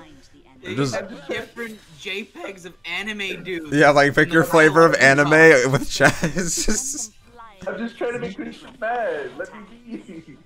They Just- just different JPEGs of anime dudes. yeah, like pick your flavor of anime with chess. I'm just trying to make Christian mad. Let me be.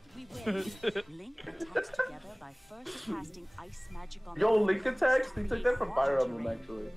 Link attacks together by first casting ice magic on Yo, Link attacks. They took that from Fire Emblem actually.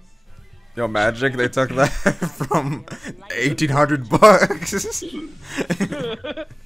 Yo, Magic, they took that from 1800 bucks.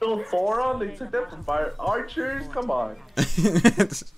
Yo, Thoron. They took that from Fire Archers. Come on. is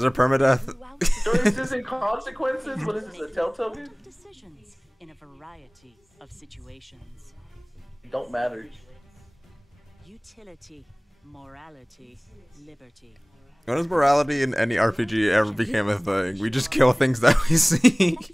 there a permadeath? So is this in consequences? What is this? A Telltale game? decisions in a variety of situations. It Don't matter. Utility, morality, liberty. When has morality in any RPG ever became a thing? We just kill things that we see.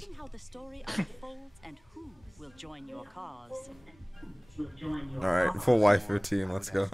join your cause. Alright, full waifu team, let's go.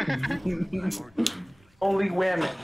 Only women.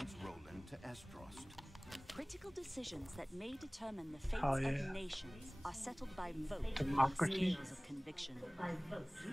Critical decisions that may determine the fates Oh, yeah. of nations are settled by vote Democracy. of conviction.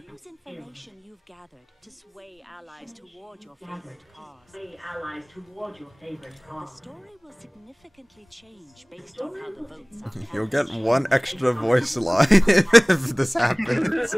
Use information you've gathered to sway allies toward your favorite cause. Sway allies toward your favorite cause. The story will significantly change based on how the votes are You'll get one extra voice line if this happens.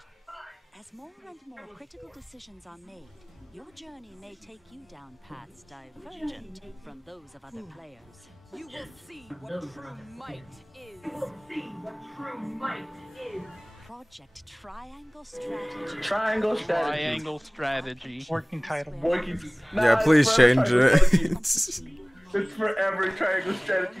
As more and more critical decisions are made, your journey may take you down paths divergent from those of other players. You will see what true might is. You will see what true might is. Project Triangle Strategy. Triangle strategy. Triangle strategy. Working title. Working. Yeah, Nah, it's please change it. strategy. it's forever triangle strategy.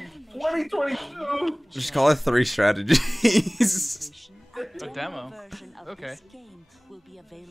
2022. Just call it three strategies. A demo. Okay.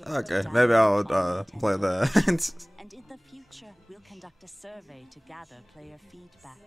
Okay, maybe I'll uh, play that. And in the future, we'll conduct a survey to gather player feedback.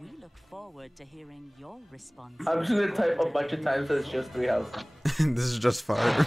We look forward to hearing your response. I'm just gonna type a bunch of times that it's just three houses. this is just fire.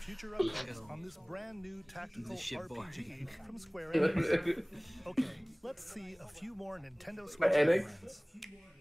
Future updates on this brand new tactical shit RPG from Square Enix. okay, let's see a few more Nintendo Switch Enix?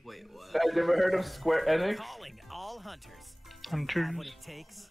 Wait, what? I've never heard of Square Enix. Calling all hunters. Hunters. What it takes.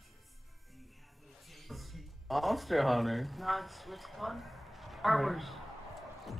Monster Hunter. yeah, it's Star Wars.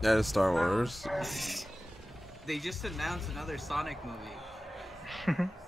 That is Star Wars. they just announced another Sonic movie.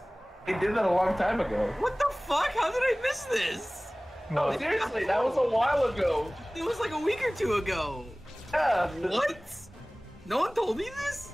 They did that a long time ago. What the fuck? How did I miss this? No, seriously, that was a while ago. It was like a week or two ago. Yeah. What? No one told me this?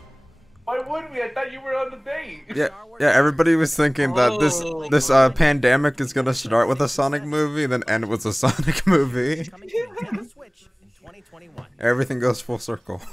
Why would we? I thought you were on the date. Yeah, yeah. Everybody was thinking that this Oh. this uh, pandemic is gonna start with a Sonic movie, then end with a Sonic movie. Coming to Nintendo Switch in 2021. Everything goes full circle.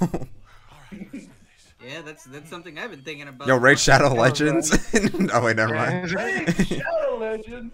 Yeah, that's that's something I've been thinking about. Yo, Raid Shadow Legends. oh wait, never mind. Shadow Legend.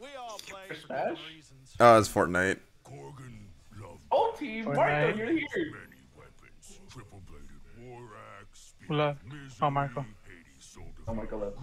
We all play For for Smash? Oh, it's Fortnite. Oh, team, Marco, you're here. Love. Oh, Marco. Oh, Marco left.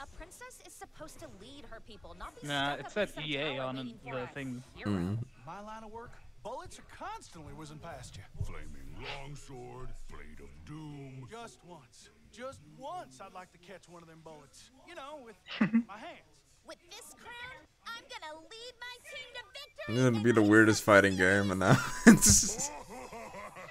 A princess is supposed to lead her people, not be Nah, it said EA on waiting the thing. hero. Mm. My line of work, bullets are constantly whizzing past you. Flaming longsword, blade of doom. Just once. Just once I'd like to catch one of them bullets. You know, with my hands. With this crown, I'm gonna lead my team to victory. This would be the weirdest fighting game, and now it's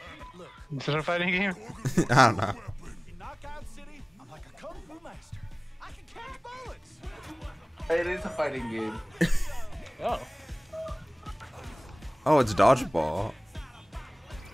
Is it a fighting game? I don't know. In Knockout City, I'm like a kung fu master. I can catch bullets. It is a fighting game. Oh. Oh, it's dodgeball.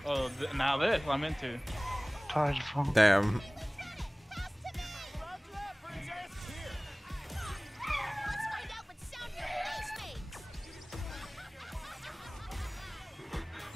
Oh, th- now this I'm into. Dodgeball. Damn.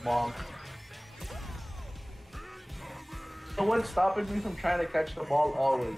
Let's So what's stopping me from trying to catch the ball always?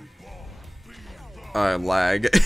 Uh, lag.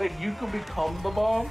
Like you could become the ball.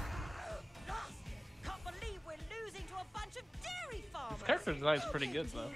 Can't believe we're losing to a bunch of dairy farmers. This character design's pretty good though.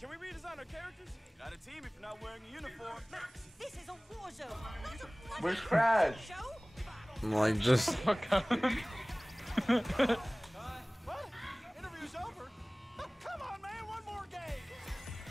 Can we redesign our characters? Not a team if you're not wearing a uniform. Max, this is a war zone, not a blood Where's Crash? I'm like just Fuck up. What? Interview's over. Come on, man, one more game.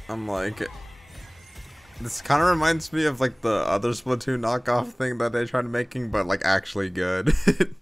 I'm like this kind of reminds me of like the other Splatoon knockoff thing that they tried making, but like actually good.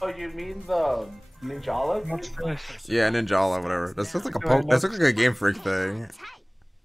Oh, you mean the Ninjala? What's this? yeah, Ninjala, whatever. That looks like a po- this looks like a Game Freak thing.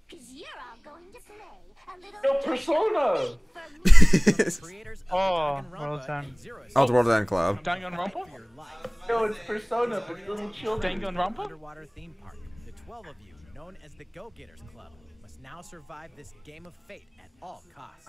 Cause you're all going to play a Persona. Of Oh, Danganronpa well done. and Zero oh, it's World End Club. Danganronpa? for your life. No, it's Persona for little children. Danganronpa? Underwater theme park. The 12 of you, known as the Go Getters Club, must now survive this game of fate at all costs.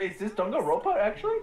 Wait, is this Danganronpa actually?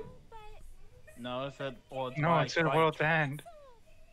No, it said. Well, it's No, by it said Spike. World End.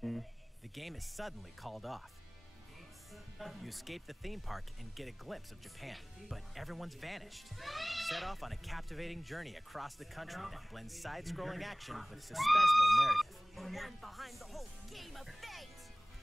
The game is suddenly called off. You escape the theme park and get a glimpse of Japan, but everyone's vanished. Set off on a captivating journey across the country that blends side-scrolling action with suspenseful narrative. One behind the whole game of fate.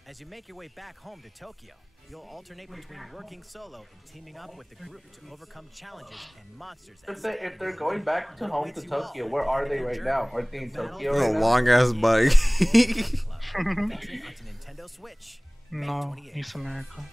As you make your way back home to Tokyo, you'll alternate between working solo and teaming up with the group to overcome challenges and monsters that If they if they're going back to home to Tokyo, where are they right now? Are they in Tokyo right a long ass bike. featuring Nintendo Switch. No, 28th. East America.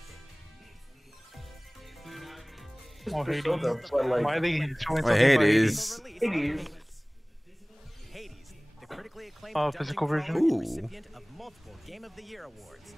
Oh, Hades. Persona, but like Why are they showing Wait, Hades. Hades. Hades, the critically acclaimed Oh, physical version? Ooh. recipient of multiple Game of the Year awards,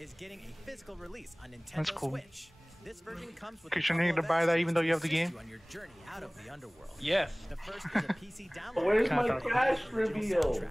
is getting a physical release on Nintendo That's cool. Switch. This version comes with Cause a you couple need to buy that even though you have the game? you on your journey out of the underworld. Yes. The first is a PC download. Where's my of the Crash reveal? soundtrack.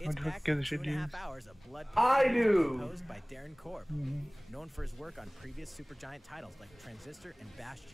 It's Wonder who packed gives with a shit two and a half news. hours of blood I do. composed by Darren Korb, Mm-hmm. known for his work on previous Supergiant titles like Transistor and Bastion.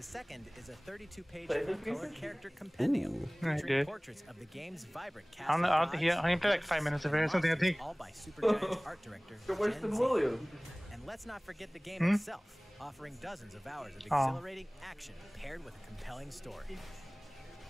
The second is a 32-page Play full-color character compendium Ooh. I featuring did. portraits of the game's vibrant cast I don't know. I don't think he. I only played like five minutes of it or something. I think. all by Supergiant's art director You're Jen Winston Williams. And let's not forget the game Hmm? itself, offering dozens of hours of Oh. exhilarating action paired with a compelling story.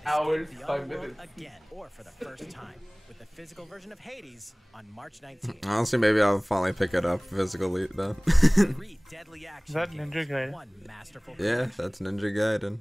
Hours, Escape the five underworld minutes. again, or for the first time, with the physical version of Hades on March 19th. Honestly, maybe I'll finally pick it up physically then. Three deadly action that Ninja Gaiden? One masterful yeah, that's Ninja Gaiden.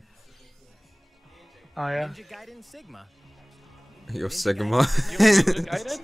Oh yeah. Ninja Gaiden Sigma Yo, Ninja Sigma. Ninja Gaiden?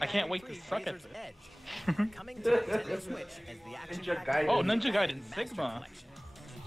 I can't wait to 3 suck at Razor's this. Coming to Nintendo Switch as the action Ninja Gaiden. Oh, Ninja Gaiden Sigma. You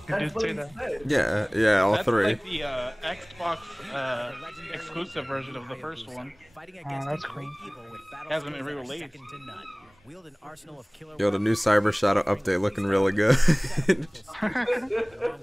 That's what he said. yeah, yeah, all That's three. like the uh, Xbox uh, exclusive version of the first one. Fighting Oh, that's cool. evil with Hasn't been skills that are re-released. second to none. Wield an arsenal of killer Yo, the new Cyber Shadow update looking really good. along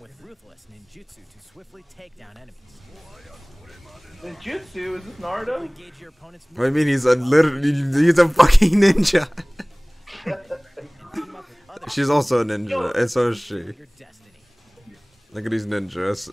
ninjutsu to swiftly take down enemies. Ninjutsu, is this Naruto? Engage your opponent's what do you mean he's a literally he's a fucking ninja? and team up with other She's also a ninja, and so is she. Look at these ninjas.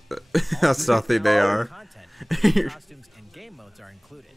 How stealthy they are. Content, costumes, and game modes are included.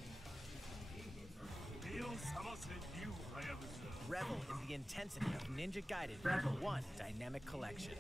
Revel in the intensity of Ninja Gaiden with one dynamic collection.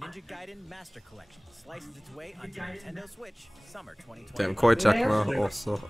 Ninja Gaiden Master Collection slices its way onto Nintendo Switch summer 2020. Damn, Koei Tecmo also.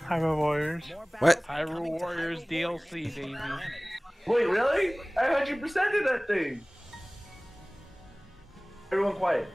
Hyrule Warriors. What? Hyrule Warriors DLC, baby. Wait, really? I 100% did that thing. Everyone quiet.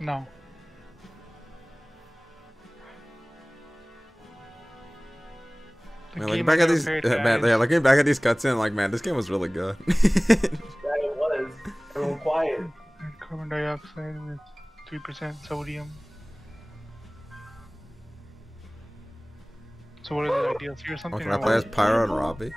No. Man, looking back at these, man, yeah, looking back at these cutscenes, like, man, this game was really good. Yeah, it was. Everyone quiet. Carbon dioxide with 3% sodium. So what is it, like DLC or Oh, something? can I play as? Purah and Robbie?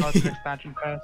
Oh, an expansion pass.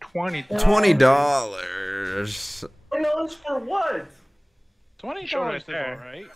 Twenty. Twenty dollars. Twenty dollars for what? Twenty Sure, dollars right there. right?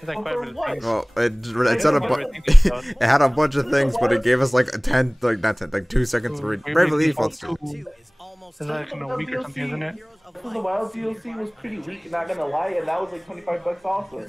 It's like Oh, quite for what? Well, it, it said a bu- Everything is done. it had a bunch of things, but it gave us like a ten, like not ten, like two seconds to read. Bravely Default. Two is like in a week or something, isn't it? The WoW DLC was pretty weak, not gonna lie, and that was like 25 bucks also.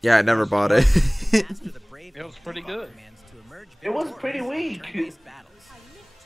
Yeah, I never bought it. It was pretty good. It was pretty weak.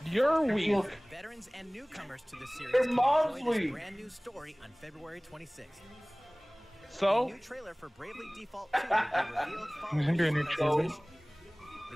You're weak. Veterans and newcomers to the series. Mom's weak. Brand new story on February 26th. So? A new trailer for Bravely Default 2 will be revealed following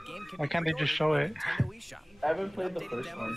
can Why can't they just show it? I haven't played the first one.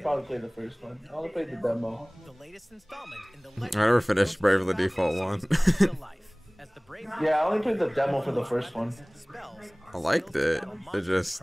Probably played the first one. I'll play the demo. The latest installment in the I never finished Bravely Default 1. Yeah, I only played the demo for the first one. I liked it. It just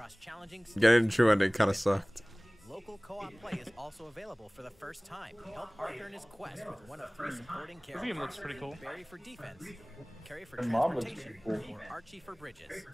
getting the true ending kind of sucked. Local co-op play is also available for the first time. Help Arthur in his quest with one of three supporting characters. game looks pretty cool. Barry for defense, Carrie for mom looks transportation, pretty cool. Archie for bridges.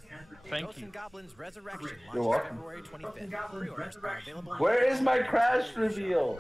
Thank Ghosts you. and Goblins Resurrection You're welcome. February 25th. Are. Where is my crash reveal?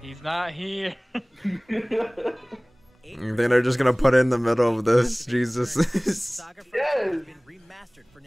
He's not here. You think they're just gonna put it in the middle of this? Jesus. Yes.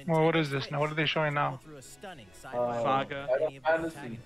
Well, what is this now? What are they showing now? Through a stunning Uh, Saga. Fantasy.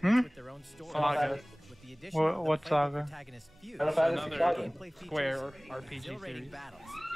Hmm? with their own story. Saga. With the addition What, what saga? protagonist feud, Final Fantasy Another Saga. Square RPG series.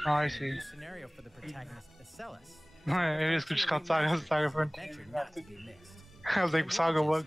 Oh, I see. New scenario for the protagonist Asellus. it is just called Saga. Saga friend. Adventure not to be missed. I was like, Saga what?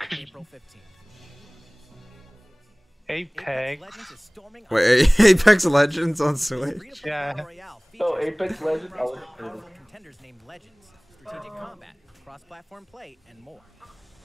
April 15th. Apex. Legends is Wait, Apex Legends on Switch? Yeah. Royale So Apex Legends, I was powerful contenders named Legends, strategic combat, cross-platform play, and more.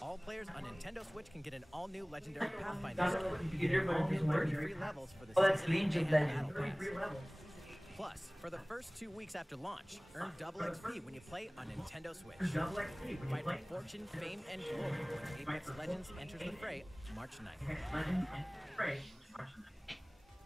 All players on Nintendo Switch can get an all-new Legendary Pathfinder skin, all new 33 levels for the season and battle pass. Plus, for the first two weeks after launch, earn double XP when you play on Nintendo Switch. Fight for fortune, fame, and glory when Apex Legends enters the fray March 9th.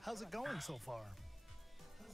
How's it going so far?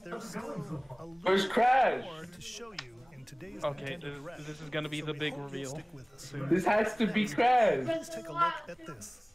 There's still a Where's Crash? more to show you in today's Okay, this, this is gonna be so the big reveal. stick with us. This has to be Crash. Let's take a look at this.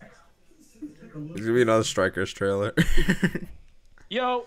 There's gonna be another Strikers trailer. Yo.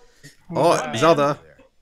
oh, Zelda.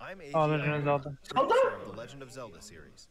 I'm Oh, Legend of Zelda. Zelda? the Legend of Zelda series.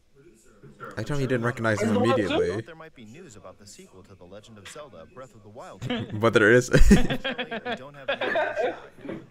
I told you didn't recognize him Is the one too? immediately, there might be news about the sequel to The Legend of Zelda: Breath of the Wild. but there is. We don't have any information.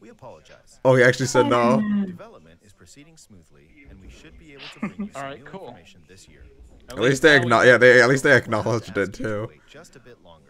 We apologize. oh, he actually said no. Development is proceeding smoothly, and we should be able to bring you some Alright, new cool. information this year. At least they acknowledge. Yeah, they at least they acknowledged it too. Just a bit longer.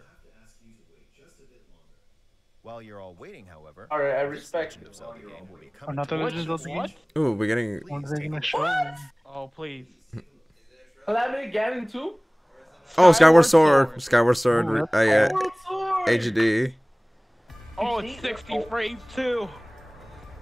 While you're all waiting, however, All right, I this respect Legend of Zelda game will be coming Another Legend of Zelda What? game? Ooh, we're getting. When are they gonna show? Oh, please. Calamity Ganon 2? Oh, Skyward Skyward Sword. Sword. Skyward Sword. Oh, re- that's Uh, yeah, Sword! HD. Oh, it's 60 frames too.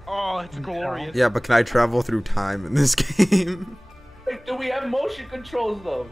Oh, it's glorious. Yeah, but can I travel through time in this game? Like, do we have motion controls though?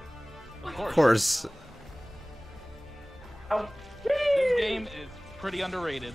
Of of course. course. Oh, This game is pretty underrated.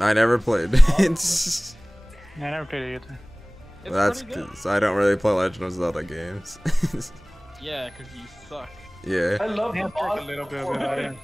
I never played. it's Yeah, I never played it either. It's that's pretty good. 'cause I don't really play Legend of Zelda games. Yeah, because you suck. yeah. I love Yeah, the I played boss. a little bit of it.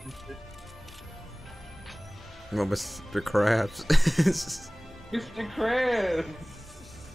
Well, Mr. Krabs. Mr. Krabs.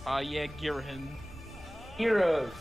Uh, yeah, Ghirahim. Heroes.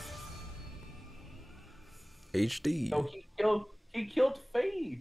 HD. No, he killed. He killed Faye.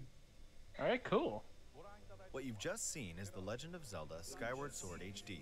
All right, cool. What you've just seen is The Legend of Zelda Skyward Sword HD.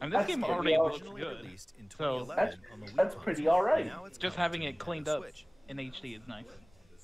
And this That's game pretty already looks Originally good. released in So 2011 That's on the Wii that's pretty alright. It's just having it cleaned up Switch. in HD is nice.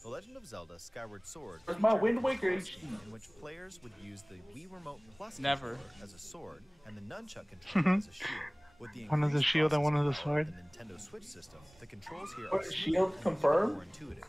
The Legend of Zelda Skyward Sword. Where's my Wind Waker HD? In which players would use the Wii Remote Plus Never. as a sword and the nunchuck controller as a shield. With the One is a shield and one is a processing power of sword. The Nintendo Switch system. The controls here are shield confirmed? more intuitive.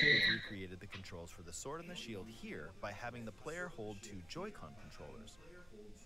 And we've recreated the controls for the sword and the shield here by having the player hold two Joy-Con controllers.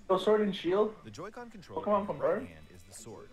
Go sword and shield. The Joy-Con controller Pokemon in the confirmed? right hand is the sword.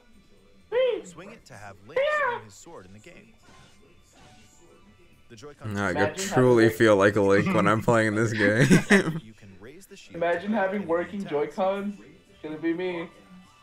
Whee! Swing it to have Link swing his sword in the game. The Joy-Con I Imagine could truly feel like a Link when I'm playing this game. you can raise the shield Imagine having working. Joy-Cons. It's gonna be me.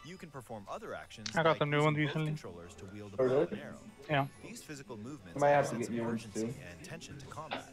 You can perform other actions I got like some new using ones both recently. controllers to wield a Oh, bow really? and arrow. Yeah. These physical movements I might have add to get sense of new urgency too. and tension to combat.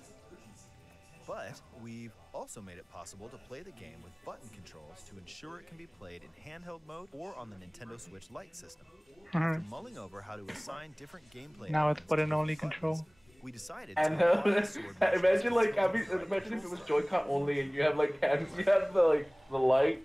But we've also made it possible to play the game with button controls to ensure it can be played in handheld mode or on the Nintendo Switch Lite system. After Mhm. mulling over how to assign different gameplay Now it's elements to button only buttons, control. We decided And to uh, combine the sword motion imagine like I mean, imagine if it was Joy-Con only and you have like hands, you have the like the light.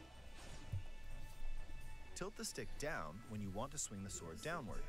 Tilt the stick down when you want to swing the sword downward.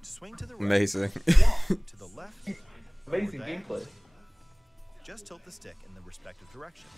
Swing to the right, Amazing. to the left, Amazing gameplay. Just tilt the stick in the respective direction.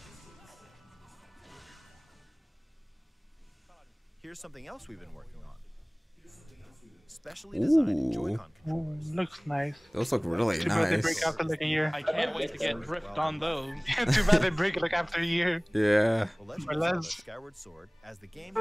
Here's something else we've been working on. Specially designed Ooh. Joy-Con Ooh, looks nice. Those look really Too bad they break after like a year. I can't wait to get drift on those. Too bad they break like after a year. Yeah. The Legend Or less. Skyward Sword as the game the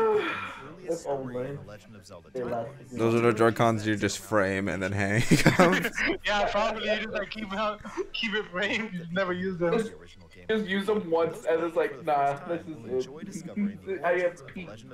earliest story in the Legend of Zelda They're title. like- Those are the Joy-Cons you just frame and then hang yeah, probably you just like keep it, keep it framed. You never use them. The. Just use them once Those and it's like, nah, first this time will is it. discovering the I have of the peaked.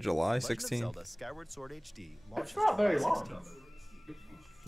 July Legend of 16th. Zelda Skyward Sword HD It's not very long.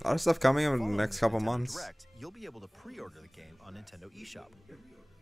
A lot of stuff coming in the next couple months. You'll be able to pre-order the game on Nintendo eShop.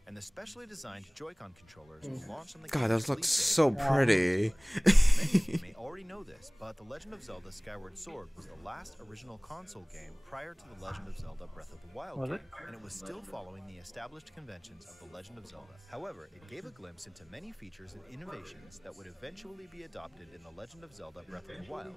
And the specially designed Joy-Con controllers will launch on the God, those look so pretty. Many you may already know this, but The Legend of Zelda Skyward Sword was the last original console game prior to The Legend of Zelda Breath of the Wild game, it? and it was still following the established conventions of The Legend of Zelda. However, it gave a glimpse into many features and innovations that would eventually be adopted in The Legend of Zelda Breath of the Wild,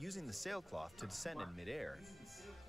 using the sailcloth to descend in midair,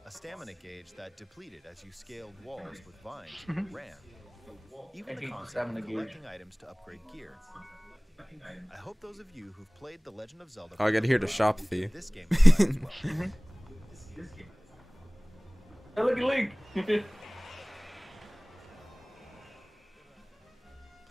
a stamina gauge that depleted as you scaled walls with vines and mm-hmm. ran, even I the hate concept of collecting items to upgrade gear. I hope those of you who've played The Legend of Zelda Oh, I gotta hear the shop Wild thief. This game will like as well. Hey, look at Link.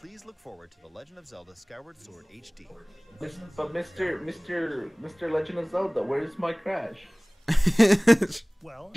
Please look forward to The Legend of Zelda Skyward Sword HD. Mis- but Mr. Mr. Mr. Legend of Zelda, where's my crash? Well,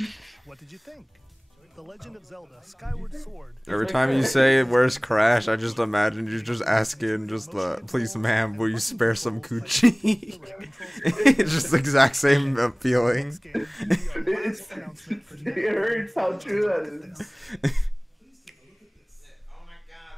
what did you think? The Legend of Zelda Skyward Sword. Every time you say where's Crash, I just imagine you just asking, just uh, please, ma'am, will you spare some coochie? it's just the exact same uh, feeling. It's, it hurts how true that is.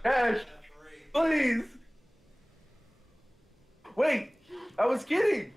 Ash, please. Wait, I was kidding.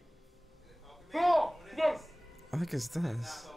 Oh, yes. What the heck is this?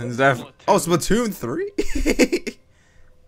And is that oh Splatoon three?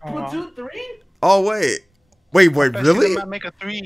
Splatoon three? oh wait, wait, wait, Best see that really? man make a three.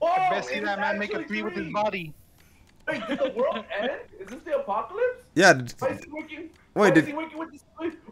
Whoa, Best see that man make a actually three with his body. Wait, did the world end? Is this the apocalypse? Yeah. d- Why is he working? Wait, why did- is he working with this?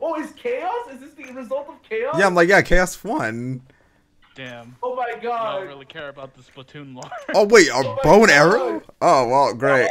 Oh, is chaos? Is this the result of chaos? Yeah, I'm like, yeah, Chaos won. Damn. Oh my god. I don't really care about the Splatoon lore. Oh wait, a Oh my bow and God. arrow? Oh well, great.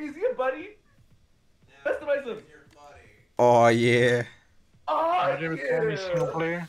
Easy, buddy. Customize him. Oh yeah. Oh, I never saw me single yeah. player.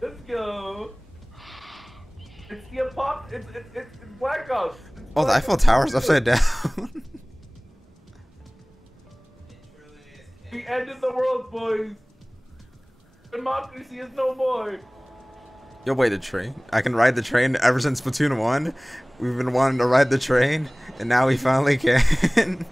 Let's go. It's the apop. It's it's it's, it's Black Ops. It's Oh, the Eiffel Ops Tower's 2. upside down. The end of the world, boys. Democracy is no more. You'll wait, the train. I can ride the train ever since Splatoon 1. We've been wanting to ride the train, and now we finally can.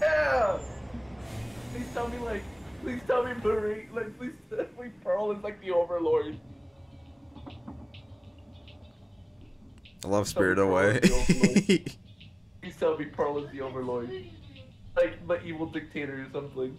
Yeah. Please tell me like, please tell me Marie, like. Please tell me Pearl is like the Overlord. I love Spirit Away. Please tell me Pearl is the Overlord. Like the evil dictator or something.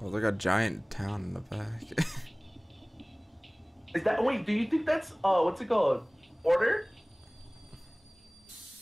oh, look a giant town in the back. Is that wait? Do you think that's uh what's it called? Order?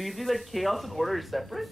Do you think that chaos and order is separate?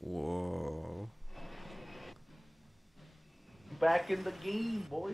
Whoa. Back in the game, boy.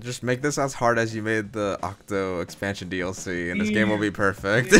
Just make this as hard as you made the Octo expansion DLC, and this game will be perfect.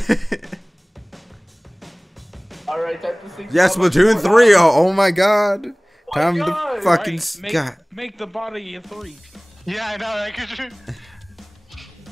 Alright, time to sing. yes, Summer Splatoon 3! Oh, oh my god! Oh time God. to fucking. Right, make, God. make the body a three. Yeah, I know. Right?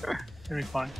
It'll be fun.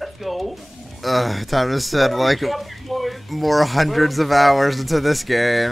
Let's go. Ugh, time to set like Drop your boys. more hundreds of hours into this game.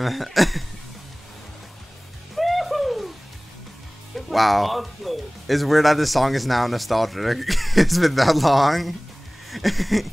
Woohoo! This was Wow. Awesome. it's weird that this song is now nostalgic. it's been that long.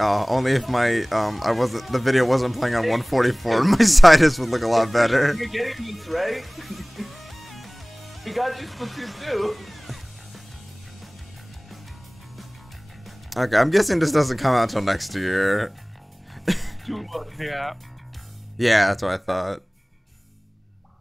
oh, only if my um I wasn't the video wasn't playing on 144, my situs would look a lot better. You're getting this, right? We got you Splatoon 2. Okay, I'm guessing this doesn't come out until next year. Two months. Yeah. Yeah, that's what I thought.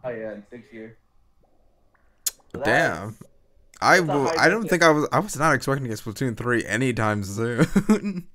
Oh yeah, in six years. Damn. I will, I don't think I was I was not expecting to get Splatoon 3 anytime soon.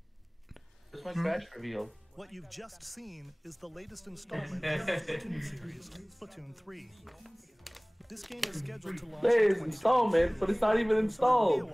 That's my scratch reveal. What you've just seen is the latest installment of the Splatoon series, Splatoon 3. This game is scheduled to launch Hey, in it's installment, but it's not even installed.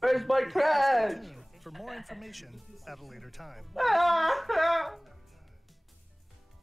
Where's my crash? For more information at a later time.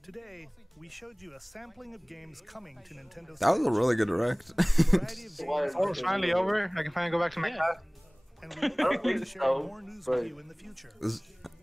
Today, we showed you a sampling of games coming to Nintendo that was a really good direct. Oh, it's finally over. I can finally go back to my class. And we look I don't forward to sharing more news but- with you in the future.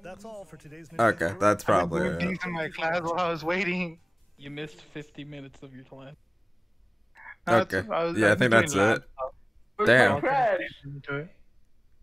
That's all for today's okay, that's probably doing it. things in my class while I was waiting. You missed 50 minutes of your class. That's- Okay. I was- Yeah, I I've think that's it. stuff. Damn. crash?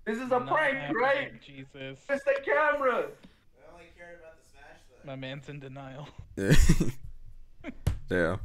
This is a Not prank, right? Jesus. It's the camera. I only cared about the smash though. My man's in denial. Yeah. yeah.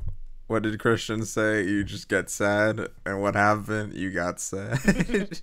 What did Christian say? You just get sad, and what happened? You got sad.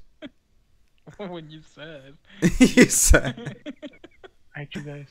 when you said. you said. Alright, you guys.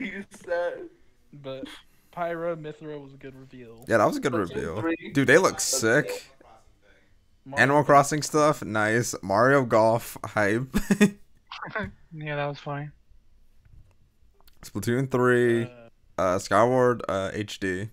you said. But Pyra Mythra was a good reveal. Yeah, that was a good Splatoon reveal. three. Dude, they look sick. Animal Crossing stuff, nice. Mario Golf, hype. yeah, that was fine. Splatoon 3, uh, Skyward uh, HD.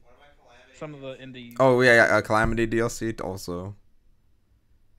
Some of the indie. Oh, yeah, yeah, uh, Calamity DLC also.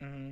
hmm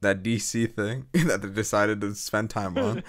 That DC thing that they decided to spend time on.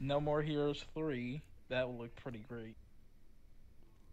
No More Heroes 3. That would look pretty great.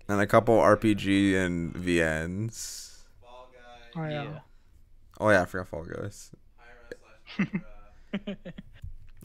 and a couple RPG and VNs. Oh, yeah. Yeah. Oh, yeah, I forgot Fall Guys.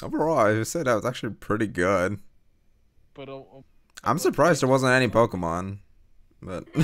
Overall, I would say that was actually pretty good. But uh, I'm surprised there wasn't any Pokemon, but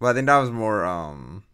but I think that was more um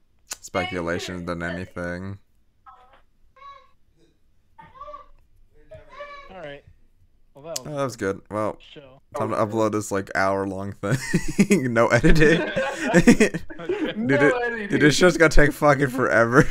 speculation than anything. Alright. Well, that was, Oh, that was good. Well, Show. time to upload this like hour long thing. no editing. dude, No it, editing. dude, this show's gonna take fucking forever.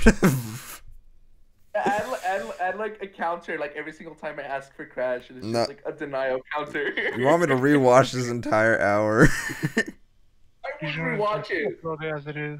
Add, add, add like a counter like every single time I ask for crash, and it's No. just like a denial counter. you want me to rewatch this entire hour? I would rewatch it. Upload it as it is.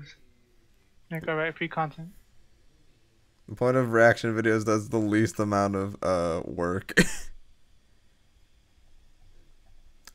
Make alright free content. the point of reaction videos does the least amount of uh work.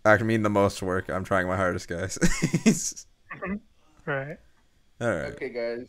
I mean the most work. I'm trying my hardest, guys. Right. All right. Okay, guys.